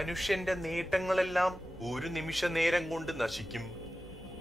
മനുഷ്യന്റെ നേട്ടങ്ങളെല്ലാം ഒരു നിമിഷ നേരം കൊണ്ട് നശിക്കും.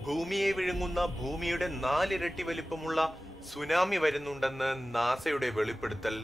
ഭൂമിയെ വിഴുങ്ങുന്ന ഭൂമിയുടെ നാലിരട്ടി വലിപ്പമുള്ള സുനാമി വരുന്നുണ്ടെന്ന് നാസയുടെ വെളിപ്പെടുത്തൽ.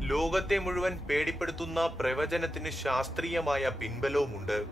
ലോകത്തെ മുഴുവൻ പേടിപ്പെടുത്തുന്ന പ്രവചനത്തിന് ശാസ്ത്രീയമായ പിൻബലവുമുണ്ട്.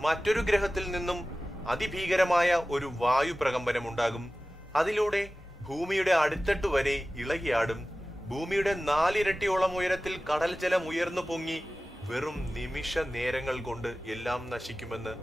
മറ്റൊരു ഗ്രഹത്തിൽ നിന്നും അതിഭീകരമായ ഒരു വായു പ്രകമ്പനമുണ്ടാകും. അതിലൂടെ ഭൂമിയുടെ അടിത്തട്ട് വരെ ഇളകിയാടും. ഭൂമിയുടെ നാലിരട്ടിയോളം ഉയരത്തിൽ കടൽ ജലം ഉയർന്നു പൊങ്ങി വെറും നിമിഷ നേരങ്ങൾ കൊണ്ട് എല്ലാം നശിക്കുമെന്ന്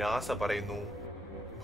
നാസ പറയുന്നു.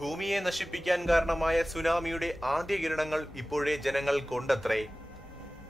ഭൂമിയെ നശിപ്പിക്കാൻ കാരണമായ സുനാമിയുടെ ആദ്യ കിരണങ്ങൾ ഇപ്പോഴേ ജനങ്ങൾ കൊണ്ടത്രേ.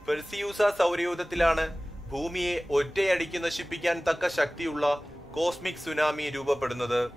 പെർസിയൂസ സൗരയൂഥത്തിലാണ് ഭൂമിയെ ഒറ്റയടിക്ക് നശിപ്പിക്കാൻ തക്ക ശക്തിയുള്ള കോസ്മിക് സുനാമി രൂപപ്പെടുന്നത്.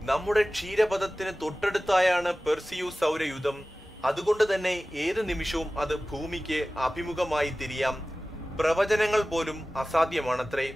നമ്മുടെ ക്ഷീരപഥത്തിന് തൊട്ടടുത്തായാണ് പെർസിയൂസ് സൗരയൂഥം. അതുകൊണ്ട് തന്നെ ഏത് നിമിഷവും അത് ഭൂമിക്ക് അഭിമുഖമായി തിരിയാം. പ്രവചനങ്ങൾ പോലും അസാധ്യമാണത്രേ.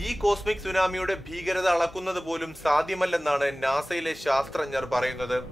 ഈ കോസ്മിക് സുനാമിയുടെ ഭീകരത അളക്കുന്നത് പോലും സാധ്യമല്ലെന്നാണ് നാസയിലെ ശാസ്ത്രജ്ഞർ പറയുന്നത്.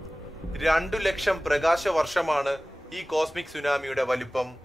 രണ്ടു ലക്ഷം പ്രകാശ വർഷമാണ് ഈ കോസ്മിക് സുനാമിയുടെ വലിപ്പം.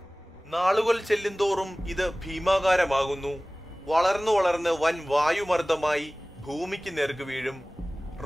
നാളുകൾ ചെല്ലുന്തോറും ഇത് ഭീമാകാരമാകുന്നു. വളർന്നു വളർന്ന് വൻ വായുമർദ്ദമായി ഭൂമിക്ക് നേർക്ക് വീഴും.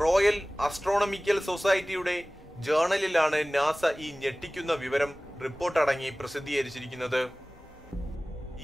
റോയൽ അസ്ട്രോണമിക്കൽ സൊസൈറ്റിയുടെ ജേണലിലാണ് നാസ ഈ ഞെട്ടിക്കുന്ന വിവരം റിപ്പോർട്ട് അടങ്ങി പ്രസിദ്ധീകരിച്ചിരിക്കുന്നത്.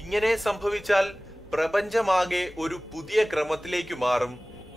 ഇങ്ങനെ സംഭവിച്ചാൽ പ്രപഞ്ചമാകെ ഒരു പുതിയ ക്രമത്തിലേക്ക് മാറും.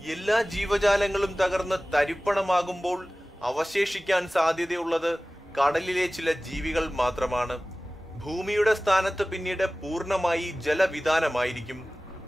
എല്ലാ ജീവജാലങ്ങളും തകർന്ന് തരിപ്പണമാകുമ്പോൾ അവശേഷിക്കാൻ സാധ്യതയുള്ളത് കടലിലെ ചില ജീവികൾ മാത്രമാണ്. ഭൂമിയുടെ സ്ഥാനത്ത് പിന്നീട് പൂർണമായി ജലവിധാനമായിരിക്കും.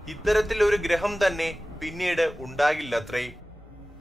ഇത്തരത്തിൽ ഒരു ഗ്രഹം തന്നെ പിന്നീട് ഉണ്ടാകില്ലത്രേ.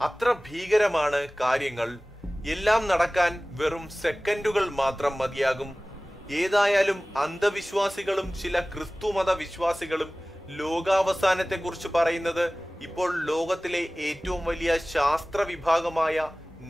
അത്ര ഭീകരമാണ് കാര്യങ്ങൾ. എല്ലാം നടക്കാൻ വെറും സെക്കൻഡുകൾ മാത്രം മതിയാകും. ഏതായാലും അന്ധവിശ്വാസികളും ചില ക്രിസ്തുമത വിശ്വാസികളും ലോകാവസാനത്തെക്കുറിച്ച് പറയുന്നത് ഇപ്പോൾ ലോകത്തിലെ ഏറ്റവും വലിയ ശാസ്ത്ര വിഭാഗമായ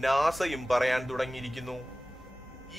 നാസയും പറയാൻ തുടങ്ങിയിരിക്കുന്നു.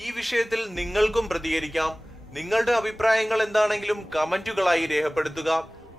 ഈ വിഷയത്തിൽ നിങ്ങൾക്കും പ്രതികരിക്കാം. നിങ്ങളുടെ അഭിപ്രായങ്ങൾ എന്താണെങ്കിലും കമന്റുകളായി രേഖപ്പെടുത്തുക.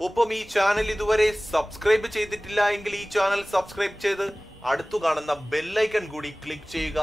ഒപ്പം ഈ ചാനൽ ഇതുവരെ സബ്സ്ക്രൈബ് ചെയ്തിട്ടില്ല എങ്കിൽ ഈ ചാനൽ സബ്സ്ക്രൈബ് ചെയ്ത് അടുത്തു കാണുന്ന ബെല്ലൈക്കൺ കൂടി ക്ലിക്ക് ചെയ്യുക.